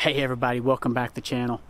Hey everybody, welcome back to the channel.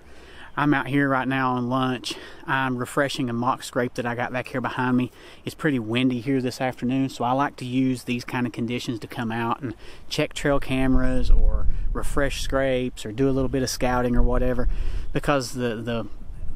I'm out here right now on lunch. I'm refreshing a mock scrape that I got back here behind me. It's pretty windy here this afternoon, so I like to use these kind of conditions to come out and check trail cameras or refresh scrapes or do a little bit of scouting or whatever because the the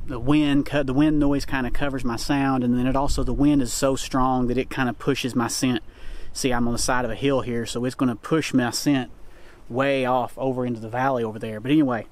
the wind the wind noise kind of covers my sound and then it also the wind is so strong that it kind of pushes my scent. See, I'm on the side of a hill here, so it's going to push my scent way off over into the valley over there. But anyway,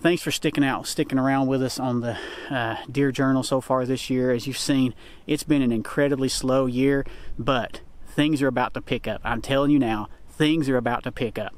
thanks for sticking out, sticking around with us on the uh, Deer Journal so far this year. As you've seen, it's been an incredibly slow year, but things are about to pick up. I'm telling you now, things are about to pick up.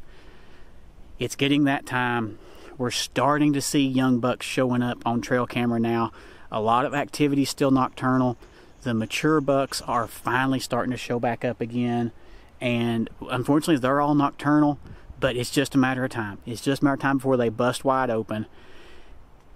It's getting that time. We're starting to see young bucks showing up on trail camera now. A lot of activity still nocturnal. The mature bucks are finally starting to show back up again. And unfortunately, they're all nocturnal but it's just a matter of time. It's just a matter of time before they bust wide open.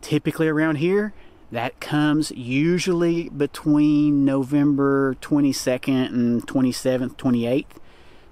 Typically around here, that comes usually between November 22nd and 27th, 28th.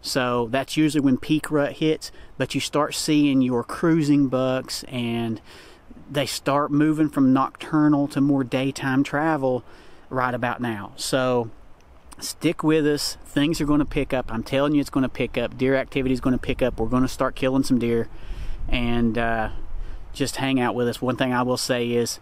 So that's usually when peak rut hits, but you start seeing your cruising bucks and they start moving from nocturnal to more daytime travel right about now. So stick with us. Things are going to pick up. I'm telling you, it's going to pick up. Deer activity is going to pick up. We're going to start killing some deer, and uh, just hang out with us. One thing I will say is,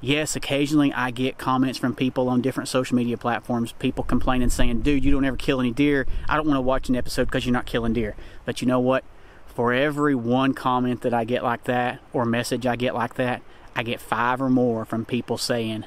yes, occasionally I get comments from people on different social media platforms. People complaining, saying, "Dude, you don't ever kill any deer. I don't want to watch an episode because you're not killing deer." But you know what? For every one comment that I get like that, or message I get like that, I get five or more from people saying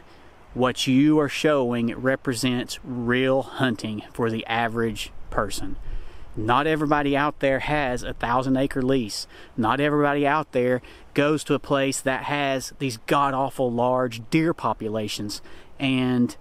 what you are showing represents real hunting for the average person. Not everybody out there has a thousand acre lease. Not everybody out there goes to a place that has these god awful large deer populations. And,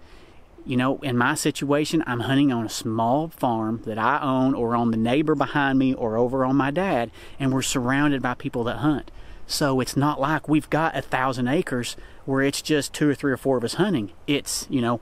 you know, in my situation, I'm hunting on a small farm that I own or on the neighbor behind me or over on my dad, and we're surrounded by people that hunt. So it's not like we've got a thousand acres where it's just two or three or four of us hunting. It's, you know,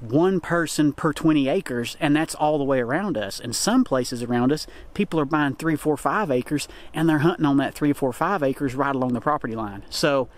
one person per 20 acres, and that's all the way around us. In some places around us, people are buying three, four, five acres, and they're hunting on that three, four, five acres right along the property line. So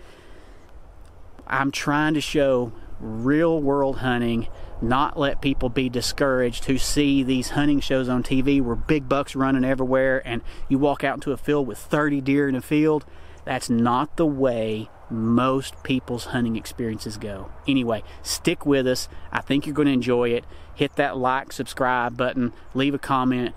I'm trying to show real world hunting, not let people be discouraged who see these hunting shows on TV where big bucks running everywhere and you walk out into a field with 30 deer in a field. That's not the way most people's hunting experiences go. Anyway, stick with us. I think you're going to enjoy it. Hit that like, subscribe button, leave a comment,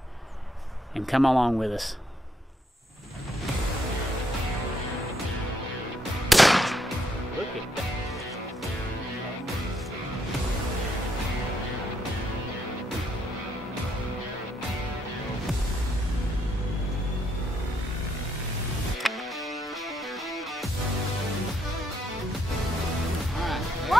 and come along with us.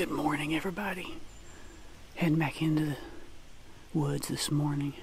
Good morning, everybody. Heading back into the woods this morning.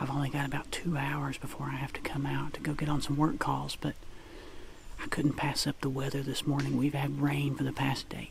I've only got about two hours before I have to come out to go get on some work calls, but I couldn't pass up the weather this morning. We've had rain for the past day.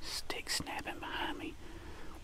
Stick snapping behind me.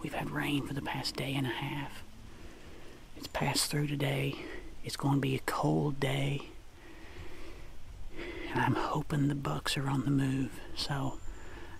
We've had rain for the past day and a half. It's passed through today. It's going to be a cold day. And I'm hoping the bucks are on the move. So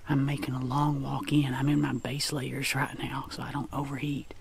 I'm making a long walk in. I'm in my base layers right now so I don't overheat.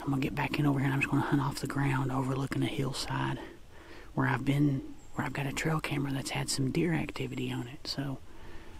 I'm gonna get back in over here and I'm just gonna hunt off the ground overlooking a hillside where I've been where I've got a trail camera that's had some deer activity on it. So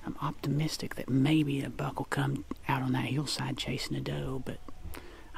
I'm optimistic that maybe a buck will come out on that hillside chasing a doe, but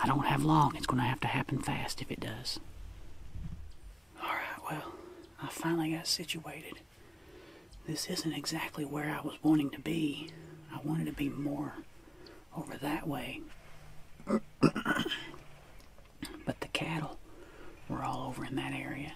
I don't have long. It's gonna have to happen fast if it does. Alright, well, I finally got situated this isn't exactly where I was wanting to be. I wanted to be more over that way. but the cattle were all over in that area.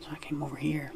So I came over here.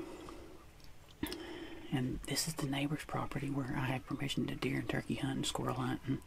And this is the neighbor's property where I have permission to deer and turkey hunt and squirrel hunt, and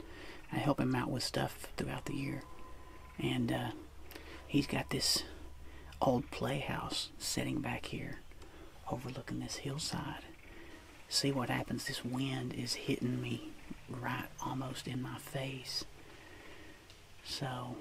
I help him out with stuff throughout the year. And uh, he's got this old playhouse sitting back here, overlooking this hillside. See what happens? This wind is hitting me right almost in my face. So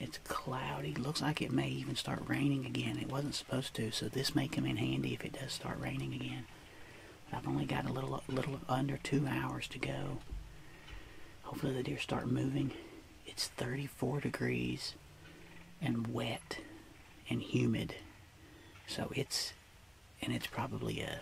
it's cloudy. Looks like it may even start raining again. It wasn't supposed to, so this may come in handy if it does start raining again. But I've only got a little, little under two hours to go. Hopefully the deer start moving. It's 34 degrees and wet and humid. So it's, and it's probably a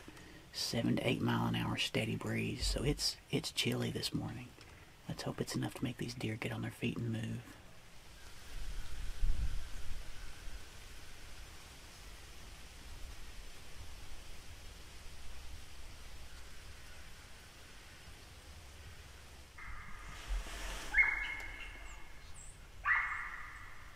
seven to eight mile an hour steady breeze. So it's, it's chilly this morning. Let's hope it's enough to make these deer get on their feet and move.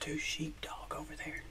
Two sheepdog over there.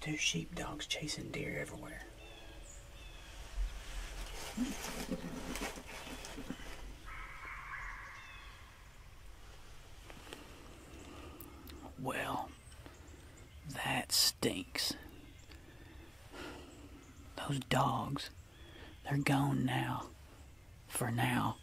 Two sheepdogs chasing deer everywhere. Well, that stinks. Those dogs, they're gone now. For now.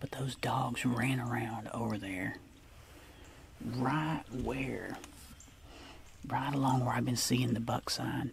But those dogs ran around over there. Right where? Right along where I've been seeing the buck sign.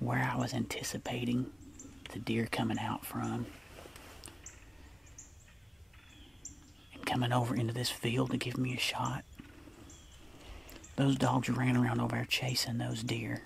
Where I was anticipating the deer coming out from. And coming over into this field to give me a shot. Those dogs ran around over there chasing those deer.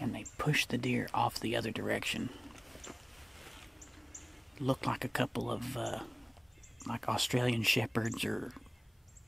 And they pushed the deer off the other direction. Looked like a couple of uh, like Australian shepherds or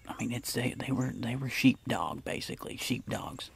I mean it's they, they were they were sheepdog basically, sheepdogs.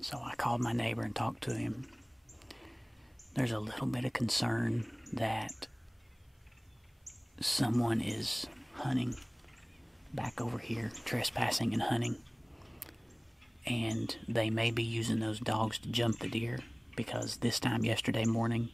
So I called my neighbor and talked to him. There's a little bit of concern that someone is hunting back over here, trespassing and hunting. And they may be using those dogs to jump the deer because this time yesterday morning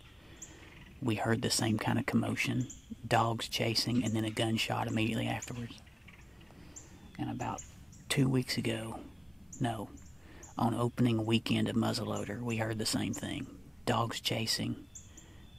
we heard the same kind of commotion dogs chasing and then a gunshot immediately afterwards. And about two weeks ago, no, on opening weekend of muzzleloader, we heard the same thing dogs chasing,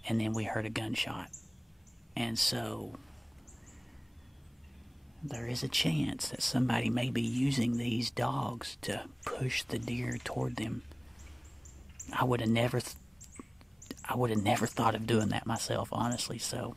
and then we heard a gunshot. And so there is a chance that somebody may be using these dogs to push the deer toward them. I would have never, I would have never thought of doing that myself, honestly. So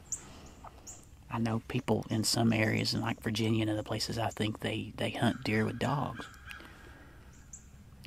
I know people in some areas, in like Virginia and other places, I think they they hunt deer with dogs.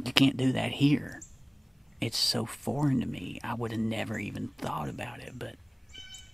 You can't do that here. It's so foreign to me. I would have never even thought about it, but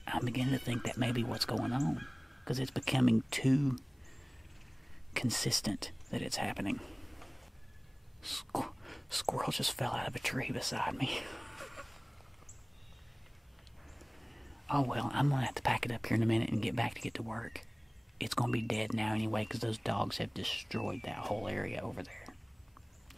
I'm beginning to think that may be what's going on because it's becoming too consistent that it's happening. Squ- squirrel just fell out of a tree beside me. oh well, I'm gonna have to pack it up here in a minute and get back to get to work. It's gonna be dead now anyway because those dogs have destroyed that whole area over there.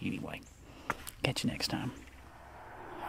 Anyway, catch you next time.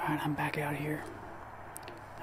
Alright, I'm back out here.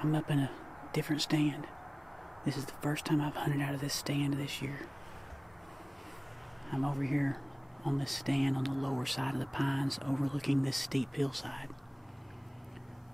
I'm up in a different stand. This is the first time I've hunted out of this stand this year. I'm over here on this stand on the lower side of the pines overlooking this steep hillside.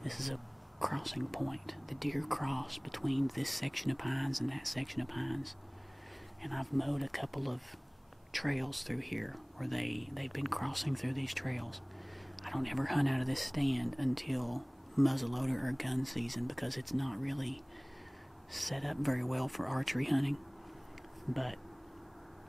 This is a crossing point. The deer cross between this section of pines and that section of pines. And I've mowed a couple of trails through here where they, they've been crossing through these trails. I don't ever hunt out of this stand until muzzleloader or gun season because it's not really set up very well for archery hunting. But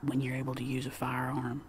when you're able to use a firearm,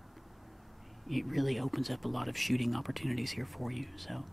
it really opens up a lot of shooting opportunities here for you. So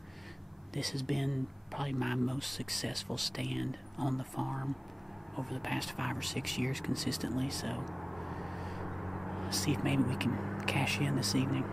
this has been probably my most successful stand on the farm over the past five or six years consistently, so let's see if maybe we can cash in this evening.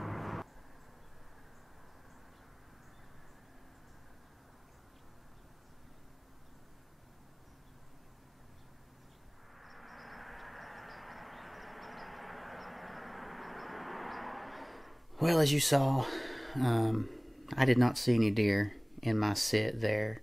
Well, as you saw, um, I did not see any deer in my set there.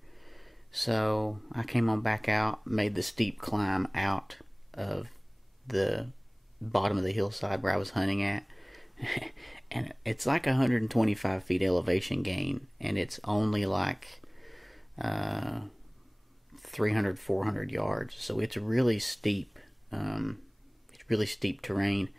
So I came on back out, made the steep climb out of the bottom of the hillside where I was hunting at. and it's like 125 feet elevation gain, and it's only like uh, 300, 400 yards. So it's really steep. Um, it's really steep terrain.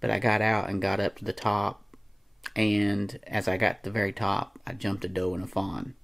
But I got out and got up to the top, and as I got to the very top, I jumped a doe and a fawn.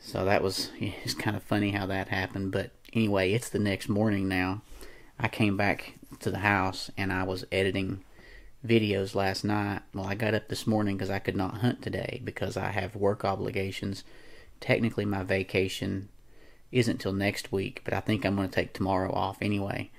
So that was it's kind of funny how that happened. But anyway, it's the next morning now. I came back to the house and I was editing videos last night. Well, I got up this morning because I could not hunt today because I have work obligations. Technically, my vacation isn't till next week, but I think I'm going to take tomorrow off anyway.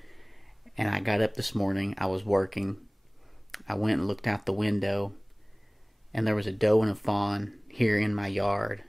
And I got up this morning. I was working. I went and looked out the window, and there was a doe and a fawn here in my yard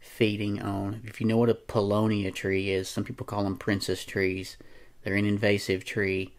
feeding on. If you know what a paulownia tree is, some people call them princess trees. They're an invasive tree.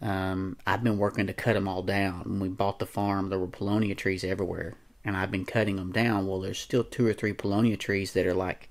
Um, I've been working to cut them all down. When we bought the farm, there were paulownia trees everywhere, and I've been cutting them down. Well, there's still two or three paulownia trees that are like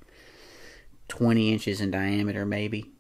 20 inches in diameter, maybe,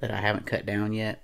that I haven't cut down yet.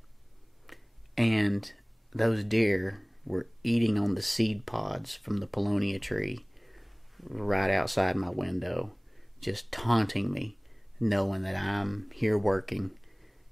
And those deer were eating on the seed pods from the paulownia tree right outside my window, just taunting me, knowing that I'm here working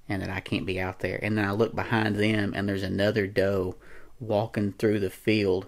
and that I can't be out there. And then I look behind them and there's another doe walking through the field.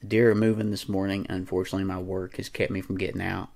The deer are moving this morning. Unfortunately, my work has kept me from getting out.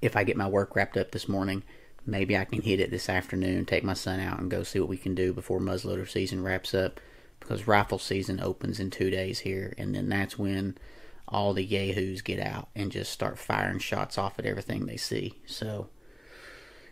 If I get my work wrapped up this morning, maybe I can hit it this afternoon, take my son out, and go see what we can do before muzzleloader season wraps up. Because rifle season opens in two days here, and then that's when all the yahoos get out and just start firing shots off at everything they see. So,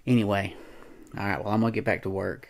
anyway, all right, well, I'm going to get back to work.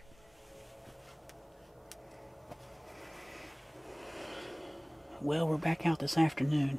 Well, we're back out this afternoon.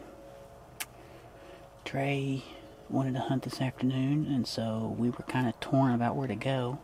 Trey wanted to hunt this afternoon, and so we were kind of torn about where to go.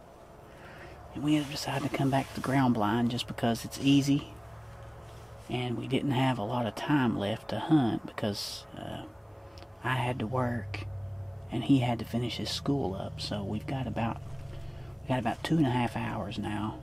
And we ended up deciding to come back to the ground blind just because it's easy and we didn't have a lot of time left to hunt because uh, I had to work and he had to finish his school up. So we've got about we got about two and a half hours now.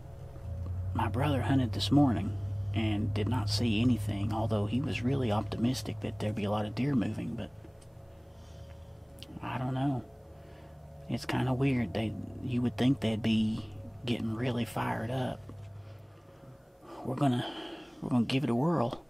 My brother hunted this morning and did not see anything, although he was really optimistic that there'd be a lot of deer moving, but I don't know. It's kind of weird. They you would think they'd be getting really fired up. We're gonna we're going to give it a whirl.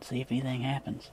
See if anything happens.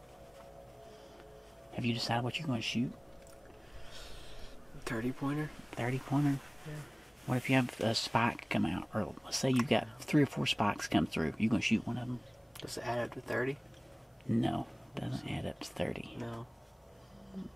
Have you decided what you're going to shoot? 30 pointer? 30 pointer? Yeah. What if you have a spike come out? Or let's say you've got three or four spikes come through. You to shoot one of them? Does it add up to 30? No, doesn't add up to 30. No.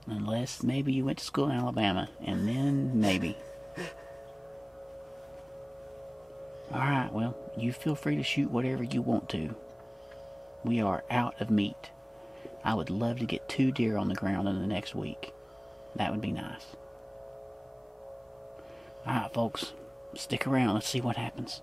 Unless maybe you went to school in Alabama, and then maybe. Alright, well, you feel free to shoot whatever you want to. We are out of meat. I would love to get two deer on the ground in the next week. That would be nice. Alright, folks, stick around. Let's see what happens.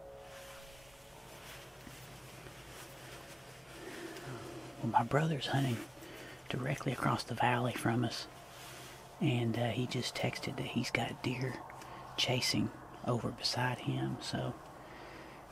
Well, my brother's hunting directly across the valley from us, and uh, he just texted that he's got deer chasing over beside him, so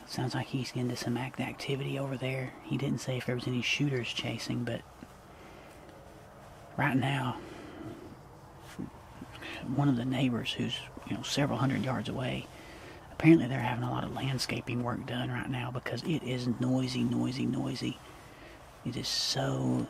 Sounds like he's getting to some act activity over there. He didn't say if there was any shooters chasing, but right now, one of the neighbors who's you know several hundred yards away, apparently they're having a lot of landscaping work done right now because it is noisy, noisy, noisy. It is so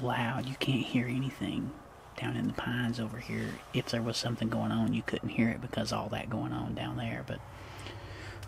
loud you can't hear anything down in the pines over here. If there was something going on, you couldn't hear it because all that going on down there, but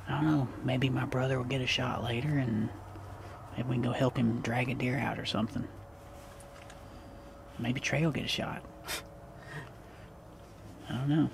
I don't know, maybe my brother will get a shot later and maybe we can go help him drag a deer out or something. Maybe Trey will get a shot. I don't know.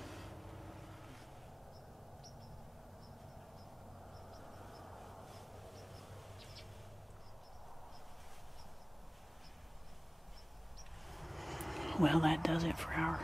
Well, that does it for our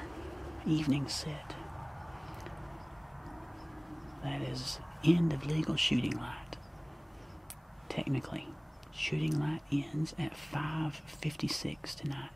evening sit. That is end of legal shooting light. Technically. Shooting light ends at 5:56 tonight.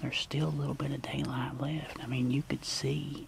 There's still a little bit of daylight left. I mean, you could see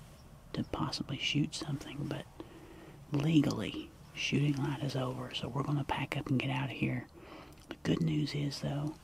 to possibly shoot something, but legally, shooting light is over. So we're going to pack up and get out of here. The good news is, though,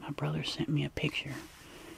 my brother sent me a picture.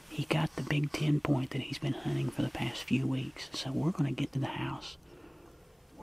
He got the big 10 point that he's been hunting for the past few weeks. So we're going to get to the house.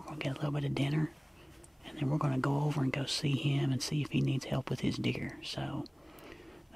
To get a little bit of dinner. And then we're going to go over and go see him and see if he needs help with his deer. So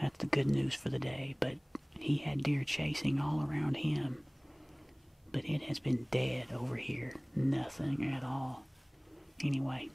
that's the good news for the day. But he had deer chasing all around him. But it has been dead over here. Nothing at all. Anyway,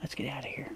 let's get out of here.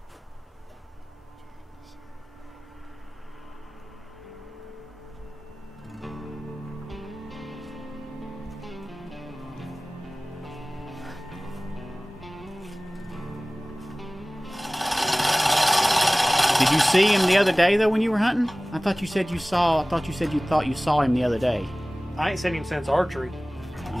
See him the other day though when you were hunting? I thought you said you saw. I thought you said you thought you saw him the other day. I ain't seen him since archery. Mm.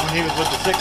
When he was with the.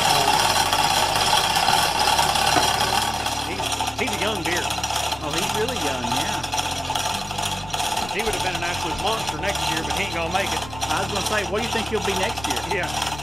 He's, he's a young deer. Oh, he's really young. Yeah. He would have been an absolute monster next year, but he ain't gonna make it. I was gonna say, what do you think he'll be next year? Yeah.